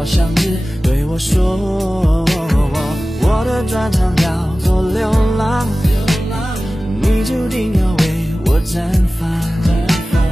好像只对我说，我的专长叫做流浪，你注定要为我绽放。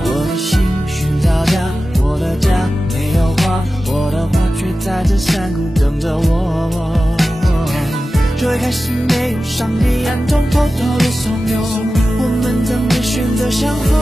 我的心寻找家，我的家没有花，我的花却在这山谷等着我。最开始没有上。帝暗中偷偷的怂恿，我们怎么选择相逢？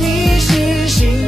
你是星。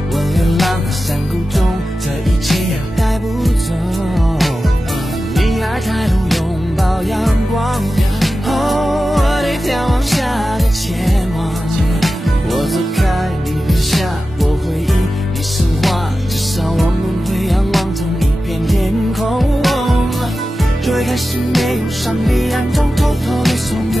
还是没有伤你，暗中偷偷的怂恿，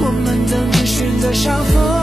我们怎知选择相逢？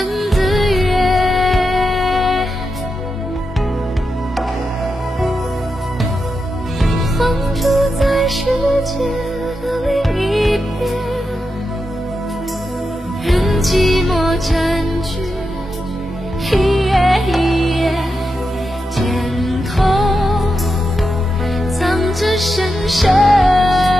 真的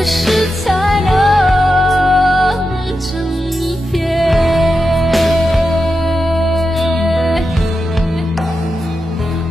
何时才能成片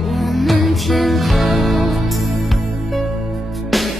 我们天空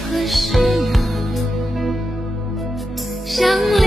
何时能相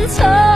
是错。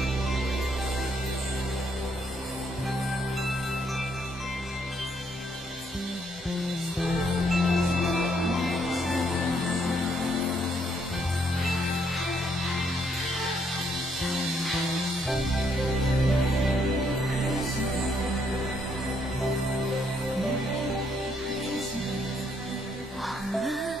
忘了，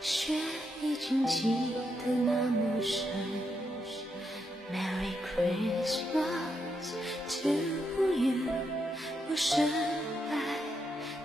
雪已经积得那么深。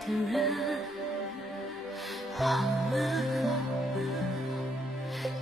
的人，好了，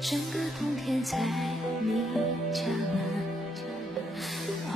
整个冬天在你家门，而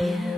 言。